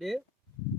అండి.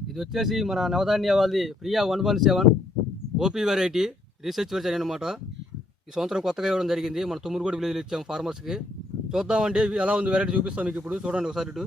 ఇది వచ్చేసి మన నవధాన్య వాళ్ళది Priya one one seven OP variety research version అనమాట ఈ సంవత్సరం కొత్తగా ఇవ్వడం జరిగింది. మన తుమ్మురుగూడ విలేజ్లో ఇచ్చాము ఫార్మర్స్కి. చూద్దామండి ఎలా ఉంది వెరైటీ చూపిస్తాం మీకు ఇప్పుడు. చూడండి ఒకసారి ఇటు.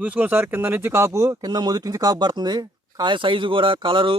చూసుకోండి సార్ కింద నుంచి కాపు కింద మొదటి నుంచి కాపు పడుతుంది. కాయ సైజు కూడా కలరు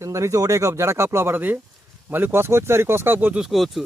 కింద నుంచి ఒకటే కాపు జడ కాపులా పడది. మళ్ళీ కొసకొచ్చేసరికి కొసకాపు కాపు చూసుకోవచ్చు.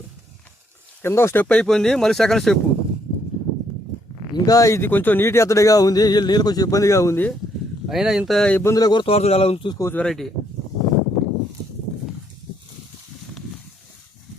కింద ఒక స్టెప్ అయిపోయింది మళ్ళీ సెకండ్ స్టెప్ ఇంకా ఇది కొంచెం నీటి ఎత్తడిగా ఉంది నీళ్ళు నీళ్ళు కొంచెం ఇబ్బందిగా ఉంది. అయినా ఇంత ఇబ్బందులు కూడా తోట ఎలా ఉంది చూసుకోవచ్చు వెరైటీ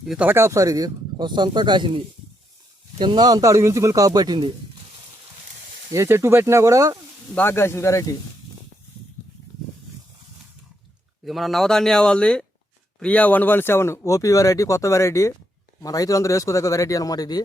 ఇది తలకాపు సార్ ఇది. కొత్త అంతా కాసింది. కింద అంతా అడుగు నుంచి మళ్ళీ కాపు పట్టింది. ఏ చెట్టు పట్టినా కూడా బాగా కాసింది వెరైటీ ఇది మన నవధాన్య వాళ్ళది Priya one one seven OP variety కొత్త వెరైటీ మన రైతులందరూ వేసుకోదగ్గ వెరైటీ అనమాట ఇది.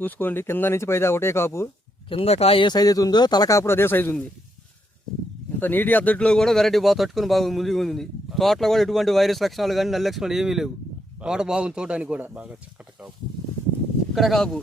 చూసుకోండి కింద నుంచి పైదా ఒకటే కాపు. కింద కాయ ఏ సైజు అయితే ఉందో తల కాపుడు అదే సైజు ఉంది. ఇంత నీటి అద్దట్లో కూడా వెరైటీ బాగా తట్టుకుని బాగా ముందుగా ఉంది. తోటలో కూడా ఎటువంటి వైరస్ లక్షణాలు కానీ నల్ల లక్షణాలు ఏమీ లేవు. తోట బాగుంది చూడడానికి కూడా. బాగా చక్కటి కాపు. ఇక్కడ కాపు.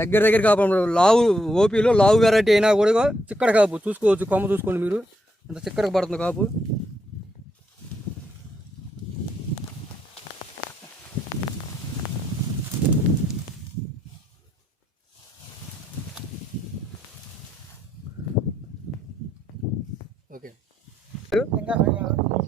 దగ్గర దగ్గర కాపు. లావు ఓపీలో లావు వెరైటీ అయినా కూడా చిక్కడ కాపు. చూసుకోవచ్చు కొమ్మ చూసుకోండి మీరు. ఇంత చిక్కడకు పడుతుంది కాపు.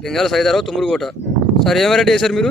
లింగాల సైదారావు తుమ్మురుకోట సార్ ఏం వెరైటీ వేశారు మీరు?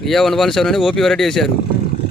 ప్రియా వన్ వన్ సెవెన్ అని ఓపీ వెరైటీ వేశారు.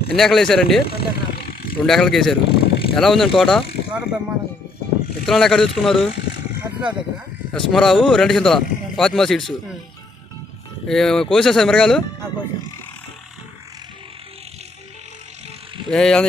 ఎన్ని ఎకరాలు వేశారండి? రెండు ఎకరాలకు వేశారు. ఎలా ఉందండి తోట? విత్తనాలు ఎక్కడ తెచ్చుకున్నారు? అట్లా నరసింహారావు రెండు చింతల ఫాతిమా సీడ్స్. కోసేసారు మిరగాలు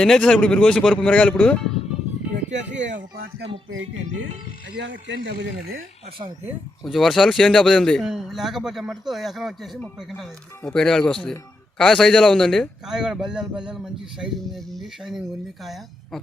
ఎన్ని అయితే సార్ ఇప్పుడు మీరు కోసి పరుపు మిరగాలు ఇప్పుడు? ఇది వచ్చేసి ఒక పాతిక ముప్పై అండి. అది కాక చేను దెబ్బతిన్నది వర్షానికి. కొంచెం వర్షాలు చేయం దెబ్బతింది లేకపోతే మటుకు ఎకరం వచ్చేసి ముప్పై అయింది. ముప్పై ఎకరాలకు వస్తుంది. కాయ సైజ్ ఎలా ఉందండి? కాయ కూడా బల్లెలు బల్లెలు మంచి సైజు ఉంది షైనింగ్ ఉంది కాయ.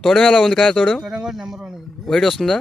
తోడం ఎలా ఉంది కాయ తోడు? చూడడం కూడా నెంబర్ వన్ ఉంది. వైట్ వస్తుందా?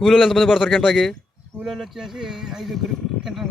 కూలీలు ఎంతమంది పడతారు కింటాకి? కూలోళ్ళు వచ్చేసి ఐదుగురు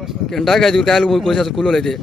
వస్తారు కింటాకి ఐదు కాయలు కోసేస్తారు కూలీలు అయితే.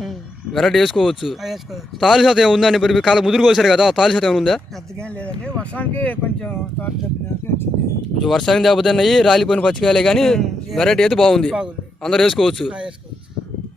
వెరైటీ వేసుకోవచ్చు. తాలి శాతం ఏముందా అండి? మరి మీరు కాలం ముదురు కోసారు కదా తాలి శాతం ఏమైనా ఉందా? పెద్దగా లేదండి. వర్షానికి కొంచెం వర్షానికి దెబ్బతిన్నాయి రాలిపోయిన పచ్చికాయలే కానీ వెరైటీ అయితే బాగుంది. అందరూ వేసుకోవచ్చు.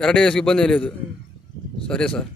వెరైటీ వేసుకు ఇబ్బంది లేదు. సరే సార్.